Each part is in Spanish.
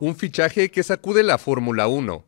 Un fichaje que sacude la Fórmula 1.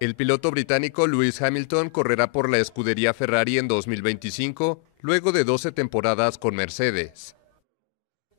El piloto británico Lewis Hamilton correrá por la escudería Ferrari en 2025, luego de 12 temporadas con Mercedes.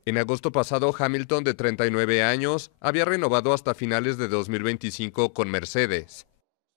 En agosto pasado, Hamilton, de 39 años, había renovado hasta finales de 2025 con Mercedes,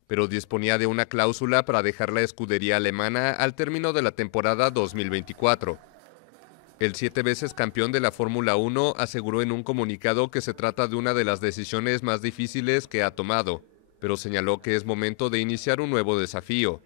pero disponía de una cláusula para dejar la escudería alemana al término de la temporada 2024. El siete veces campeón de la Fórmula 1 aseguró en un comunicado que se trata de una de las decisiones más difíciles que ha tomado, pero señaló que es momento de iniciar un nuevo desafío.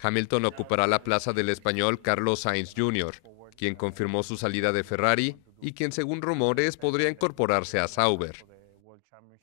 Hamilton ocupará la plaza del español Carlos Sainz Jr., quien confirmó su salida de Ferrari y quien según rumores podría incorporarse a Sauber.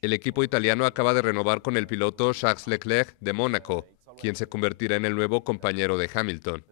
El equipo italiano acaba de renovar con el piloto Jacques Leclerc de Mónaco, quien se convertirá en el nuevo compañero de Hamilton.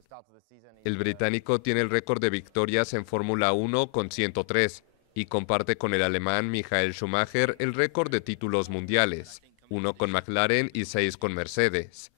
El británico tiene el récord de victorias en Fórmula 1 con 103 y comparte con el alemán Michael Schumacher el récord de títulos mundiales, uno con McLaren y seis con Mercedes.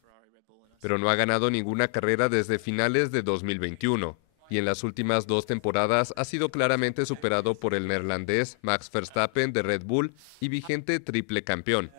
Pero no ha ganado ninguna carrera desde finales de 2021 y en las últimas dos temporadas ha sido claramente superado por el neerlandés Max Verstappen de Red Bull y vigente triple campeón.